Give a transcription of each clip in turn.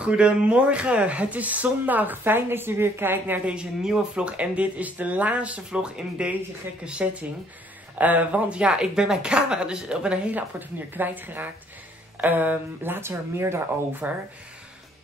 Goedemorgen, het is zondag. Fijn dat je weer kijkt naar deze nieuwe vlog. En dit is de laatste vlog in deze gekke setting. Uh, want ja, ik ben mijn camera dus op een hele aparte manier kwijtgeraakt. Um, later meer daarover.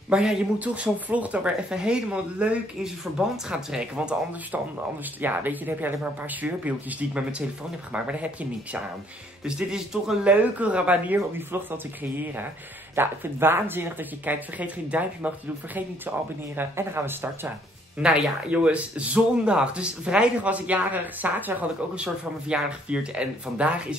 Maar ja, je moet toch zo'n vlog dan weer even helemaal leuk in zijn verband gaan trekken. Want anders dan, anders, ja, weet je, dan heb je alleen maar een paar sfeerbeeldjes die ik met mijn telefoon heb gemaakt. Maar daar heb je niks aan. Dus dit is toch een leukere manier om die vlog dan te creëren. Nou, ik vind het waanzinnig dat je kijkt. Vergeet geen duimpje omhoog te doen. Vergeet niet te abonneren. En dan gaan we starten. Nou ja, jongens, zondag. Dus vrijdag was ik jarig. Zaterdag had ik ook een soort van mijn verjaardag gevierd. En vandaag is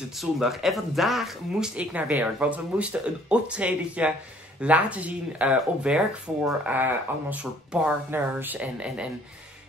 het zondag. En vandaag moest ik naar werk. Want we moesten een optredentje laten zien uh, op werk voor uh, allemaal soort partners en, en, en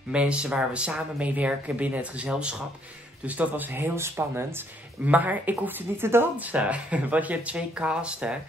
mensen waar we samen mee werken binnen het gezelschap. Dus dat was heel spannend. Maar ik hoefde niet te dansen. Want je hebt twee casten.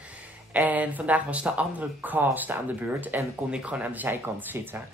En vandaag was de andere cast aan de beurt. En kon ik gewoon aan de zijkant zitten.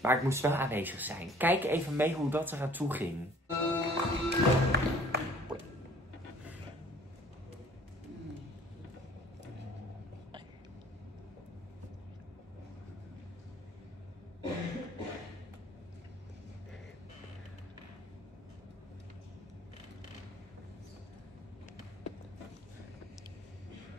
Maar ik moest wel aanwezig zijn. Kijk even mee hoe dat eraan toe ging.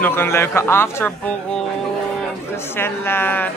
Nog een leuke afterborrel. Gezellig.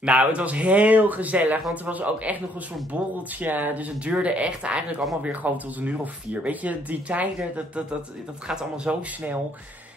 Nou, het was heel gezellig, want er was ook echt nog een soort borreltje. Dus het duurde echt eigenlijk allemaal weer gewoon tot een uur of vier. Weet je, die tijden, dat, dat, dat, dat gaat allemaal zo snel.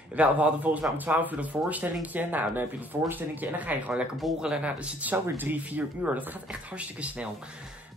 We, we hadden volgens mij om 12 uur een voorstellingje. Nou, dan heb je een voorstellingje en dan ga je gewoon lekker borrelen. Nou, dan zit zo weer drie, vier uur. Dat gaat echt hartstikke snel.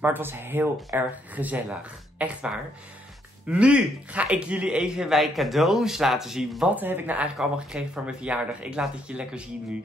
Maar het was heel erg gezellig. Echt waar. Nu ga ik jullie even bij cadeaus laten zien. Wat heb ik nou eigenlijk allemaal gekregen voor mijn verjaardag? Ik laat het je lekker zien nu.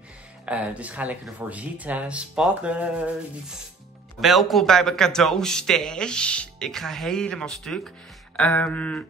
Uh, dus ga lekker ervoor zitten. Spannend. Welkom bij mijn cadeaustash. Ik ga helemaal stuk. Um,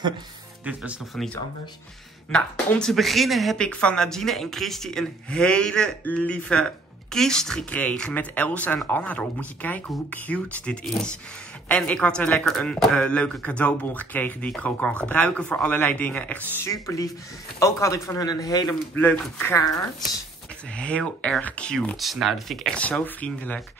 dit was nog van iets anders. Nou, om te beginnen heb ik van Nadine en Christy een hele lieve kist gekregen met Elsa en Anna erop. Moet je kijken hoe cute dit is. En ik had er lekker een uh, leuke cadeaubon gekregen die ik gewoon kan gebruiken voor allerlei dingen. Echt super lief. Ook had ik van hun een hele leuke kaart. Echt heel erg cute. Nou, dat vind ik echt zo vriendelijk.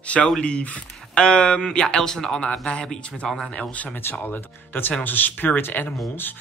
Zo lief. Um, ja, Elsa en Anna. Wij hebben iets met Anna en Elsa met z'n allen. Dat zijn onze spirit animals.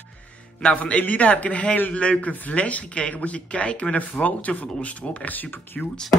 Nou, van Elida heb ik een hele leuke fles gekregen. Moet je kijken met een foto van ons erop. Echt super cute.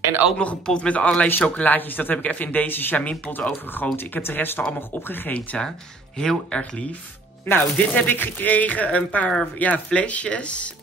En ook nog een pot met allerlei chocolaatjes. Dat heb ik even in deze Jamin pot overgegoten. Ik heb de rest al allemaal opgegeten. Heel erg lief. Nou, dit heb ik gekregen. Een paar ja, flesjes.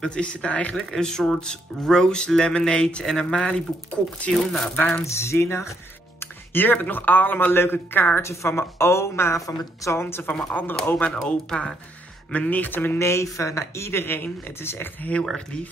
Wat is dit eigenlijk? Een soort rose lemonade en een Malibu cocktail. Nou, waanzinnig. Hier heb ik nog allemaal leuke kaarten van mijn oma, van mijn tante, van mijn andere oma en opa. Mijn nichten, mijn neven, nou iedereen. Het is echt heel erg lief.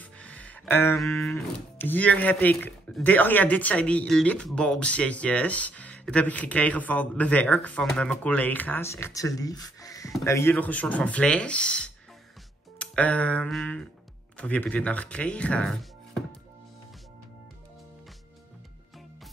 Um, hier heb ik... oh ja, dit zijn die lipbalmsetjes. Dit heb ik gekregen van mijn werk, van uh, mijn collega's. Echt te lief. Nou, hier nog een soort van fles. Um, van wie heb ik dit nou gekregen?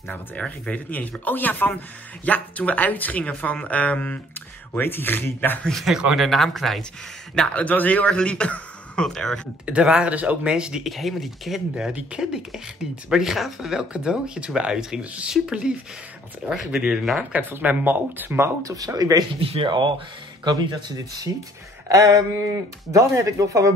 Nou, wat erg. Ik weet het niet eens meer. Oh ja, van... Ja, toen we uitgingen van... Um, hoe heet die griet? Nou, ik ben gewoon de naam kwijt. Nou, het was heel erg lief. Wat erg. Er waren dus ook mensen die ik helemaal niet kende. Die kende ik echt niet. Maar die gaven wel cadeautje toen we uitgingen. Dus super lief. Wat erg, ik ben hier de naam kwijt. Volgens mij Mout. Mout of zo. Ik weet het niet meer al. Ik hoop niet dat ze dit ziet. Um, dan heb ik nog van mijn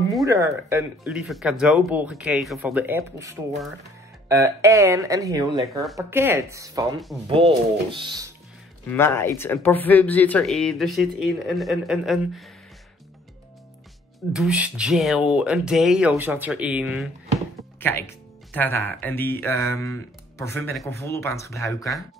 moeder een lieve cadeaubol gekregen van de Apple Store. Uh, en een heel lekker pakket van Bols. Meid, een parfum zit erin. Er zit in een, een, een, een douchegel, een deo zat erin. Kijk, tada. En die um, parfum ben ik al volop aan het gebruiken.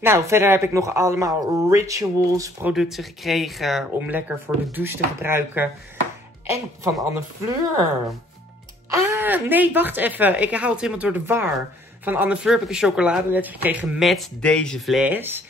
Nou, verder heb ik nog allemaal Rituals producten gekregen om lekker voor de douche te gebruiken. En van Anne Fleur. Ah, nee, wacht even. Ik haal het helemaal door de war. Van Anne Fleur heb ik een chocoladelet gekregen met deze fles.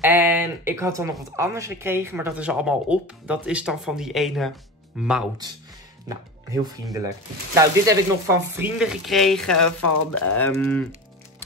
En ik had dan nog wat anders gekregen, maar dat is allemaal op. Dat is dan van die ene mout. Nou, heel vriendelijk. Nou, dit heb ik nog van vrienden gekregen. Van, ehm,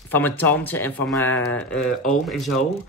van mijn tante en van mijn uh, oom en zo.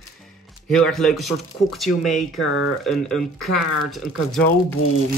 Heel erg leuk. Een soort cocktailmaker. Een, een kaart. Een cadeaubon.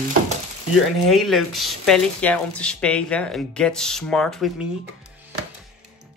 Hier een heel leuk spelletje om te spelen. Een Get Smart With Me.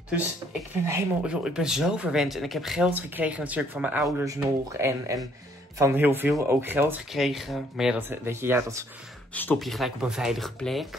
Dus ik ben helemaal, ik ben zo verwend. En ik heb geld gekregen natuurlijk van mijn ouders nog. En, en van heel veel ook geld gekregen. Maar ja, dat, weet je, ja, dat stop je gelijk op een veilige plek.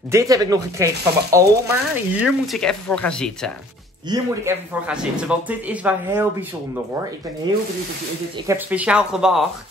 Dit heb ik nog gekregen van mijn oma. Hier moet ik even voor gaan zitten. Hier moet ik even voor gaan zitten. Want dit is wel heel bijzonder hoor. Ik ben heel benieuwd dat je dit... Ik heb speciaal gewacht.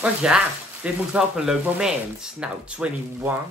Want ja, dit moet wel op een leuk moment. Nou, 21.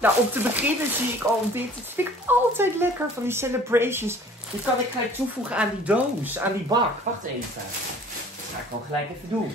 Nou, om te beginnen zie ik al dit. Het vind ik altijd lekker van die celebrations. Die kan ik gelijk toevoegen aan die doos, aan die bak. Wacht even. Dat ga ik gewoon gelijk even doen.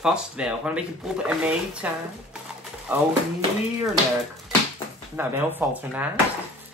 Vast wel. Gewoon een beetje poppen en meta. Oh, heerlijk. Nou, helft valt ernaast.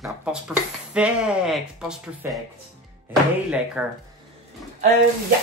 Nou, pas perfect. Pas perfect. Heel lekker. Um, ja.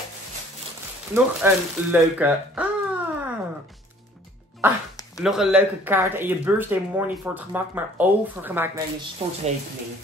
Nog een leuke... Ah. Ah. Nog een leuke kaart en je birthday morning voor het gemak, maar overgemaakt naar je stortrekening.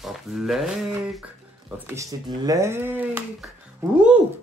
Wat leuk. Wat is dit leuk. Oeh.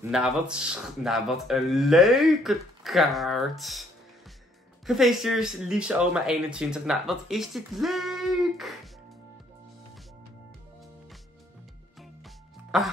Nou, wat, nou, wat een leuke kaart. Gefeliciteerd, liefste oma 21. Nou, wat is dit leuk. Ah,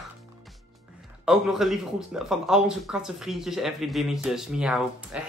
ook nog een lieve groet van al onze kattenvriendjes en vriendinnetjes. Miauw. Eh,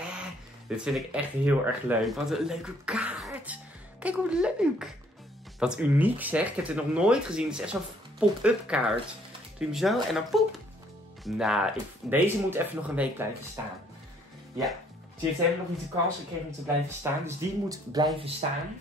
dit vind ik echt heel erg leuk. Wat een leuke kaart. Kijk hoe leuk. Wat uniek zeg. Ik heb dit nog nooit gezien. Het is echt zo'n pop-up kaart. Doe hem zo en dan poep. Nou, ik, deze moet even nog een week blijven staan. Ja, ze heeft helemaal nog niet de kans gekregen om te blijven staan. Dus die moet blijven staan.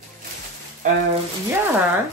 Uh, ja,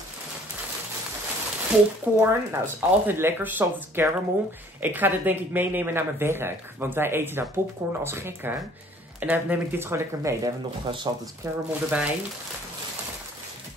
popcorn. Nou, dat is altijd lekker. Salted caramel. Ik ga dit denk ik meenemen naar mijn werk. Want wij eten daar popcorn als gekken. En dan neem ik dit gewoon lekker mee. Dan hebben we nog uh, salted caramel erbij.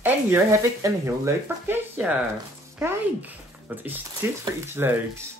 En hier heb ik een heel leuk pakketje. Kijk. Wat is dit voor iets leuks?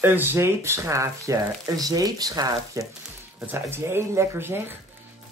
Een zeepschaafje. Een zeepschaafje. Dat ruikt heel lekker zeg.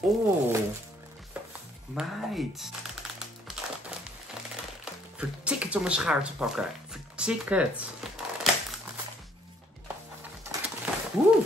Oh. Meid. Vertik het om een schaar te pakken. Vertik het. Oeh.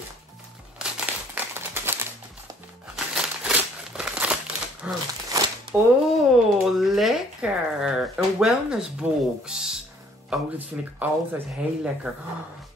Oh, lekker. Een wellnessbox. Oh, dit vind ik altijd heel lekker.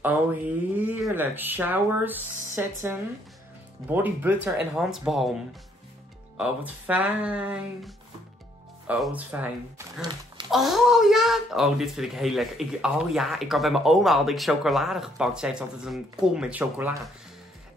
Oh, heerlijk. Shower setten, body butter en handbalm. Oh, wat fijn. Oh, wat fijn. Oh ja! Oh, dit vind ik heel lekker. Ik, oh ja, ik had bij mijn oma had ik chocolade gepakt. Zij heeft altijd een kom met chocola.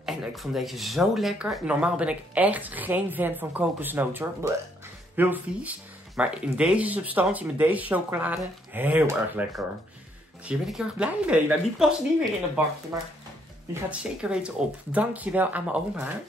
En ik vond deze zo lekker. Normaal ben ik echt geen fan van kokosnoten. Heel vies. Maar in deze substantie, met deze chocolade, heel erg lekker. Dus hier ben ik heel erg blij mee. Nou, die past niet meer in het bakje, maar die gaat zeker weten op. Dankjewel aan mijn oma.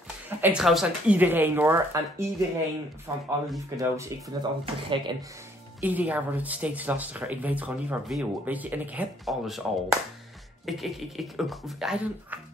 En trouwens aan iedereen hoor. Aan iedereen van alle lief cadeaus. Ik vind het altijd te gek. En ieder jaar wordt het steeds lastiger. Ik weet gewoon niet waar ik wil. Weet je, en ik heb alles al. Ik, ik, ik, ik, ik,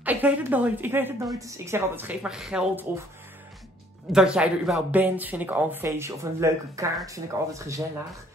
ik weet het nooit. Ik weet het nooit. Dus ik zeg altijd, geef maar geld of dat jij er überhaupt bent, vind ik al een feestje. Of een leuke kaart vind ik altijd gezellig.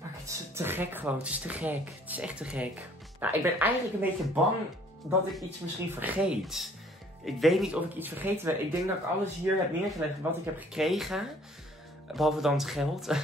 Maar het is te gek gewoon. Het is te gek. Het is echt te gek. Nou, ik ben eigenlijk een beetje bang dat ik iets misschien vergeet. Ik weet niet of ik iets vergeten ben. Ik denk dat ik alles hier heb neergelegd wat ik heb gekregen. Behalve dan het geld.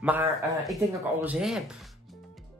Maar uh, ik denk dat ik alles heb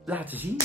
laten zien.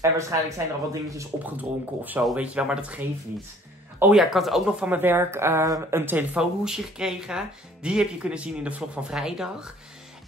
En waarschijnlijk zijn er al wat dingetjes opgedronken of zo, weet je wel, maar dat geeft niet. Oh ja, ik had ook nog van mijn werk uh, een telefoonhoesje gekregen. Die heb je kunnen zien in de vlog van vrijdag.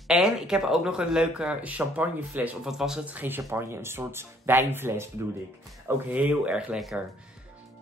En ik heb ook nog een leuke champagnefles. Of wat was het? Geen champagne, een soort wijnfles bedoel ik. Ook heel erg lekker.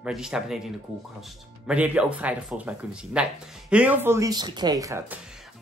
Maar die staat beneden in de koelkast. Maar die heb je ook vrijdag volgens mij kunnen zien. Nee, heel veel liefs gekregen.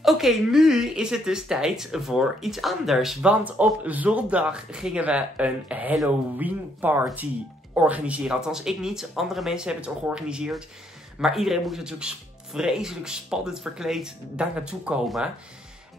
Oké, nu is het dus tijd voor iets anders. Want op zondag gingen we een Halloween party organiseren. Althans, ik niet. Andere mensen hebben het georganiseerd. Maar iedereen moest natuurlijk vreselijk spannend verkleed daar naartoe komen.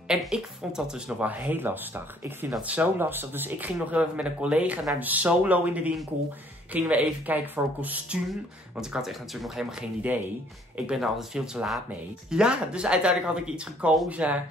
En ik vond dat dus nog wel heel lastig. Ik vind dat zo lastig. Dus ik ging nog even met een collega naar de solo in de winkel. Gingen we even kijken voor een kostuum. Want ik had echt natuurlijk nog helemaal geen idee. Ik ben er altijd veel te laat mee. Ja, dus uiteindelijk had ik iets gekozen.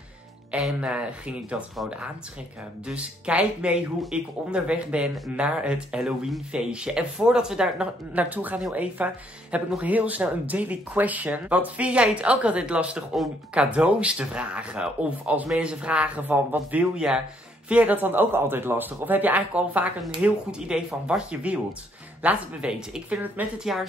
En uh, ging ik dat gewoon aantrekken. Dus kijk mee hoe ik onderweg ben naar het Halloween feestje. En voordat we daar na naartoe gaan heel even, heb ik nog heel snel een daily question. Want vind jij het ook altijd lastig om cadeaus te vragen? Of als mensen vragen van wat wil je? Vind jij dat dan ook altijd lastig? Of heb je eigenlijk al vaak een heel goed idee van wat je wilt? Laat het me weten. Ik vind het met het jaar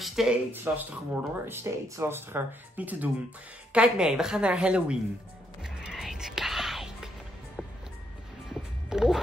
steeds lastiger geworden hoor. Steeds lastiger. Niet te doen. Kijk mee, we gaan naar Halloween. Kijk, kijk. Oh.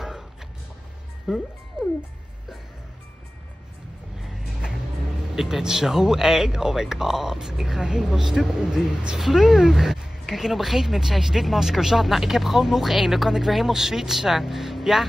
Ik ben zo eng. Oh my god. Ik ga helemaal stuk om dit. Vlug. Kijk, en op een gegeven moment zijn ze dit masker zat. Nou, ik heb gewoon nog één. Dan kan ik weer helemaal switchen. Ja.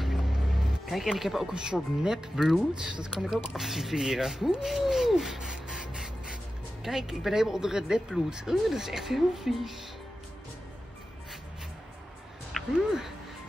Kijk, en ik heb ook een soort nepbloed. Dat kan ik ook activeren. Kijk, ik ben helemaal onder het nepbloed. Oeh, dat is echt heel vies.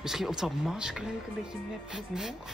Misschien op dat masker een beetje nepbloed nog.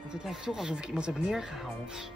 Want het lijkt toch alsof ik iemand heb neergehaald.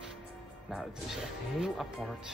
Nou, het is echt heel apart.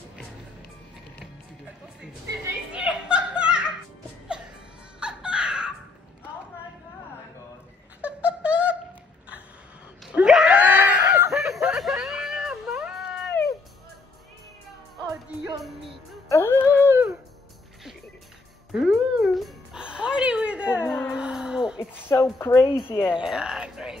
So crazy, hè? Ja, crazy.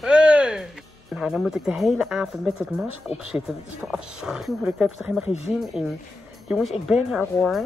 Hey. Nou, dan moet ik de hele avond met het masker op zitten. Dat is toch afschuwelijk. Daar heb je toch helemaal geen zin in. Jongens, ik ben er hoor.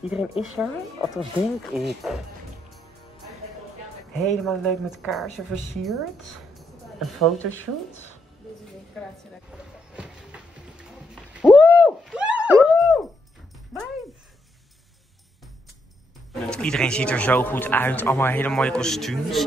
Iedereen is er. Althans, denk ik. Helemaal leuk met kaarsen versierd. Een fotoshoot. Iedereen ziet er zo goed uit. Allemaal hele mooie kostuums.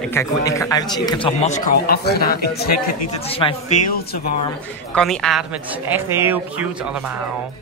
En kijk hoe ik eruit zie. Ik heb dat masker al afgedaan. Ik trek het niet. Het is mij veel te warm. Ik kan niet ademen. Het is echt heel cute allemaal.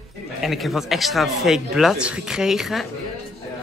En ik heb wat extra fake blood gekregen.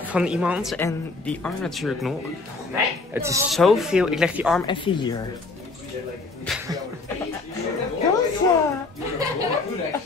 Van iemand. En die arm natuurlijk nog. Het is zoveel. Ik leg die arm even hier.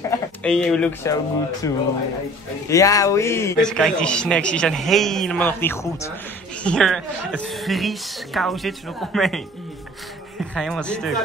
And you look so good too. Ja, oei. Dus kijk, die snacks die zijn helemaal nog niet goed. Hier, het vrieskou zit er nog omheen. Ik ga helemaal stuk.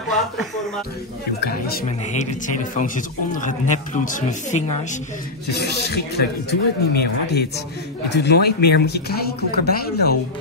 Yo guys, mijn hele telefoon zit onder het nepbloed. Mijn vingers. Het is verschrikkelijk. Ik doe het niet meer hoor, dit. Ik doe het nooit meer. Moet je kijken hoe ik erbij loop.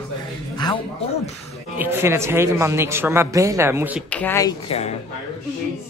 Hou op. Ik vind het helemaal niks voor. Maar bellen, moet je kijken.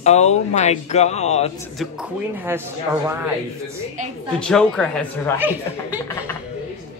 Oh my god. The queen has arrived. The joker has arrived.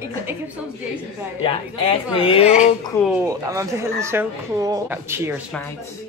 Ik, ik heb zelfs deze bij. Ja, echt heel cool. Oh, maar is zo cool. Nou, cheers, meid.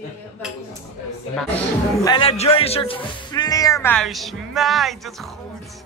En Joy een soort vleermuis. Meid, wat goed.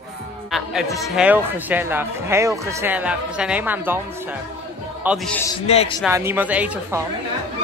Ja, het is heel gezellig. Heel gezellig. We zijn helemaal aan het dansen al die snacks, nou niemand eet ervan.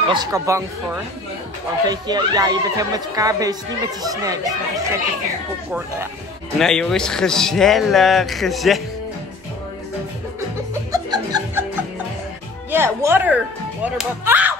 Was ik al bang voor. Want weet je, ja, je bent helemaal met elkaar bezig, niet met die snacks. Met die snacks en die popcorn. Ja. Nou jongens, gezellig, gezellig. Yeah, water. Water, but... Ah!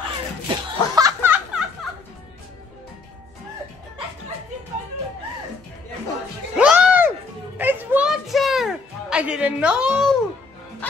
oh! It's water! I didn't know!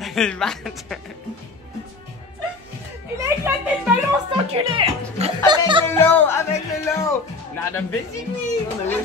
Het is water. Il a éclaté le ballon, cet enculé Avec de l'eau, avec de l'eau Nou, dat wist ik niet. Il a, il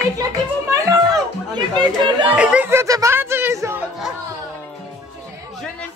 a éclaté mon ballon Il met de l'eau Ik wist dat er water in zat. Je ne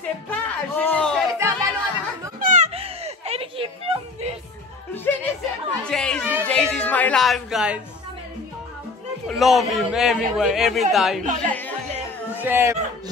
sais pas, je ne sais pas. En ik hier film. Je ne sais pas. Daisy, Daisy's my life, guys. Love him everywhere, every time.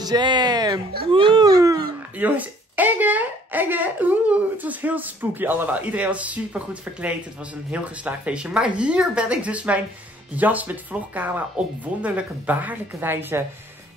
Jam. Woe. Jongens, enge, enge. Oeh, het was heel spooky allemaal. Iedereen was super goed verkleed. Het was een heel geslaagd feestje. Maar hier ben ik dus mijn jas met vlogcamera op wonderlijke, baarlijke wijze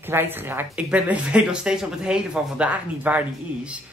kwijtgeraakt. Ik, ben, weet nog steeds op het heden van vandaag niet waar die is.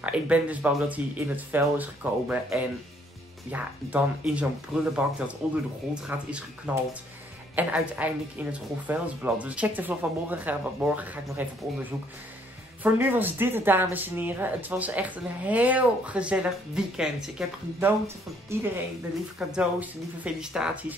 Maar ik ben dus bang dat hij in het vuil is gekomen. En ja, dan in zo'n prullenbak dat onder de grond gaat is geknald. En uiteindelijk in het grof vuil is beland. Dus check de vlog van morgen, want morgen ga ik nog even op onderzoek. Voor nu was dit het, dames en heren. Het was echt een heel gezellig weekend. Ik heb genoten van iedereen. De lieve cadeaus, de lieve felicitaties.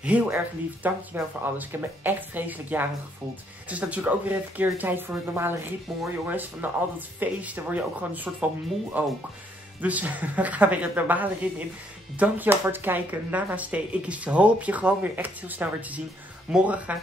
Heel erg lief. Dankjewel voor alles. Ik heb me echt vreselijk jarig gevoeld. Het is natuurlijk ook weer een verkeerde tijd voor het normale ritme hoor, jongens. Van al dat feesten word je ook gewoon een soort van moe ook. Dus we gaan weer het normale ritme in. Dankjewel voor het kijken. Namaste. Ik hoop je gewoon weer echt heel snel weer te zien. Morgen.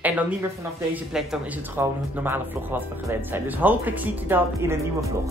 En dan niet meer vanaf deze plek. Dan is het gewoon het normale vlog wat we gewend zijn. Dus hopelijk zie ik je dan in een nieuwe vlog.